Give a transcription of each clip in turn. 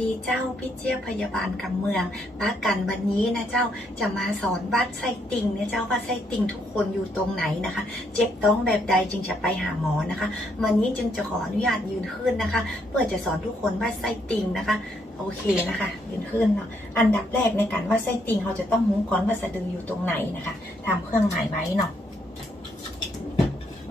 ดีเจ้าพี่เจี๊ยบพยาบาลกำเมืองป้ากันวันนี้นะเจ้าจะมาสอนวัดไส้ติ่งเนี่ยเจ้าว่าไส้ติ่งทุกคนอยู่ตรงไหนนะคะ เจ็บต้องแบบใดจึงจะไปหาหมอนะคะ วันนี้จึงจะขออนุญาตยืนขึ้นนะคะ เพื่อจะสอนทุกคนว่าไส้ติ่งนะคะโอเคนะคะยืนขึ้นเนาะอันดับแรกในการว่าไส้ติ่งเขาจะต้องหูก้อนว่าสะดืออยู่ตรงไหนนะคะทำเครื่องหมายไว้เนาะ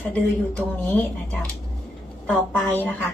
สะดืออยู่ตรงนี้นะจ๊ะ ต่อไปนะคะ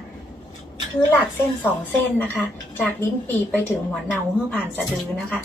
คือหลักเส้นสองเส้นนะคะ จากลิ้นปีไปถึงหัวเนาเพื่อผ่านสะดือนะคะ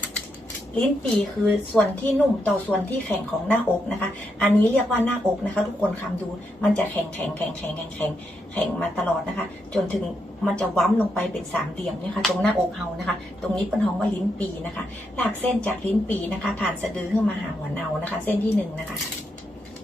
ลิ้นปีคือส่วนที่นุ่มต่อส่วนที่แข็งของหน้าอกนะคะ อันนี้เรียกว่าหน้าอกนะคะ ทุกคนคำดูมันจะแข็งแข็งแข็งแข็งแข็งแข็งแข็งมาตลอดนะคะ จนถึงมันจะว้ำลงไปเป็นสามเหลี่ยมเนี่ยค่ะตรงหน้าอกเฮานะคะ ตรงนี้เป็นห้องว่าลิ้นปีนะคะหลักเส้นจากลิ้นปีนะคะ ผ่านสะดือขึ้นมาหาหัวเนานะคะ เส้นที่หนึ่งนะคะ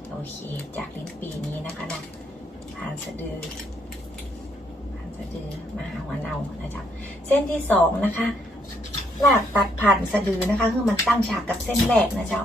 โอเค จากลิ้นปีนี้นะคะนะผ่านสะดือ ดือมาหาหัวเนานะครับเส้นที่สองนะคะลากตัดผ่านสะดือนะคะ คือมันตั้งฉากกับเส้นแรกนะเจ้า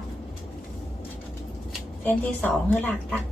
เส้นที่สองคือลากตัด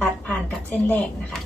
ตัดผ่านกับเส้นแรกนะคะ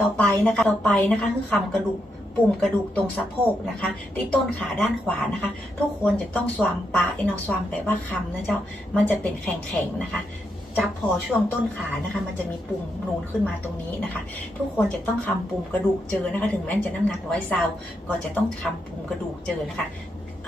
ต่อไปนะคะต่อไปนะคะคือคำกระดูกปุ่มกระดูกตรงสะโพกนะคะ ที่ต้นขาด้านขวานะคะ ทุกคนจะต้องสวามปะเอ็นเอาสวามแปลว่าคำนะเจ้า มันจะเป็นแข็งๆนะคะ จับพอช่วงต้นขานะคะ มันจะมีปุ่มนูนขึ้นมาตรงนี้นะคะ ทุกคนจะต้องคำปุ่มกระดูกเจอนะคะ ถึงแม้จะน้ำหนักร้อยซาวก็จะต้องคำปุ่มกระดูกเจอนะคะ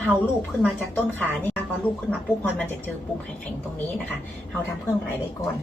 เอาลูบขึ้นมาจากต้นขาเนี่ยค่ะพอลูบขึ้นมาปุ๊บมันจะเจอปุ่มแข็งๆตรงนี้นะคะเอาทำเครื่องหมายไว้ก่อน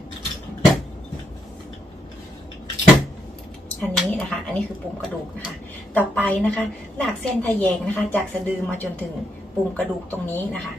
อันนี้นะคะ อันนี้คือปุ่มกระดูกนะคะ ต่อไปนะคะ หลากเส้นทะแยงนะคะ จากสะดือมาจนถึงปุ่มกระดูกตรงนี้นะคะ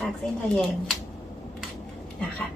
ลากเส้นทะแยงนะคะ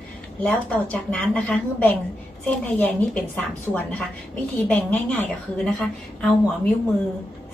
แล้วต่อจากนั้นนะคะคือแบ่งเส้นทะแยงนี่เป็น 3 ส่วนนะคะ วิธีแบ่งง่าย ๆ ก็คือนะคะ เอาหัวนิ้วมือ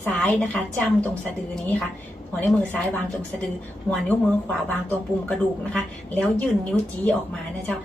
ซ้ายนะคะจ้ำตรงสะดือนี้ค่ะ หัวนิ้วมือซ้ายวางตรงสะดือ หัวนิ้วมือขวาวางตรงปุ่มกระดูกนะคะ แล้วยื่นนิ้วจี้ออกมานะเจ้า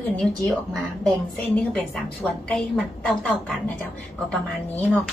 ยื่นนิ้วจี้ออกมา แบ่งเส้นนี่คือเป็นสามส่วนใกล้มันเต้าๆกันนะเจ้าก็ประมาณนี้เนาะ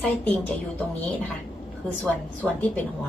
ไส้ติ่งจะอยู่ตรงนี้นะคะ คือส่วนส่วนที่เป็นหัว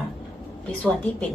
เป็นส่วนที่เป็น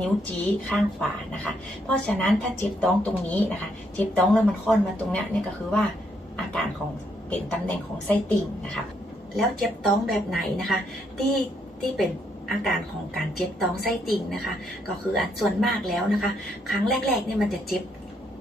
นิ้วจี้ข้างขวานะคะ เพราะฉะนั้นถ้าเจ็บต้องตรงนี้นะคะ เจ็บต้องแล้วมันค่อนมาตรงนี้เนี่ยก็คือว่าอาการของเป็นตำแหน่งของไส้ติ่งนะคะ แล้วเจ็บต้องแบบไหนนะคะ ที่ที่เป็นอาการของการเจ็บต้องไส้ติ่งนะคะ ก็คืออันส่วนมากแล้วนะคะ ครั้งแรกๆเนี่ยมันจะเจ็บ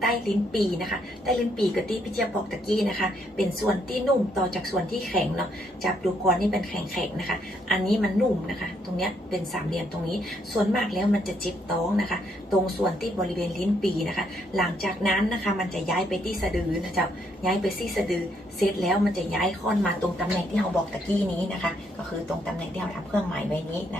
ใต้ลิ้นปีนะคะ ใต้ลิ้นปีกับที่พี่เจี๊ยบบอกตะกี้นะคะ เป็นส่วนที่นุ่มต่อจากส่วนที่แข็งเนาะจับดูก่อนนี่เป็นแข็งๆนะคะ อันนี้มันนุ่มนะคะ ตรงเนี้ยเป็นสามเหลี่ยมตรงนี้ ส่วนมากแล้วมันจะจ็บท้องนะคะ ตรงส่วนที่บริเวณลิ้นปีนะคะ หลังจากนั้นนะคะมันจะย้ายไปที่สะดือนะจ้าย้ายไปที่สะดือเสร็จแล้วมันจะย้ายค้อนมาตรงตำแหน่งที่เราบอกตะกี้นี้นะคะ ก็คือตรงตำแหน่งที่เราทำเครื่องหมายไว้นี้น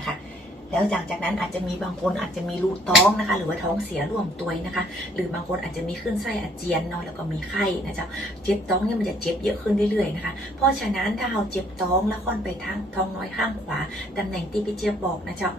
ะคะ แล้วหลังจากนั้นอาจจะมีบางคนอาจจะมีรูท้องนะคะ หรือว่าท้องเสียร่วมตัวนะคะ หรือบางคนอาจจะมีขึ้นไส้อาเจียนเนาะแล้วก็มีไข้นะจ้าเจ็บท้องเนี่ยมันจะเจ็บเยอะขึ้นเรื่อยๆนะคะ เพราะฉะนั้นถ้าเราเจ็บท้องแล้วค่อนไปทางท้องน้อยข้างขวาตำแหน่งที่พี่เจี๊ยบบอกนะจ้า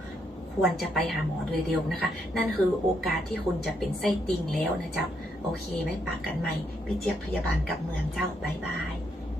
ควรจะไปหาหมอโดยเร็วนะคะ นั่นคือโอกาสที่คุณจะเป็นไส้ติ่งแล้วนะจ้าโอเคไว้ปากกันใหม่พี่เจี๊ยบพยาบาลกับเมืองเจ้าบายบาย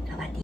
สวัสดี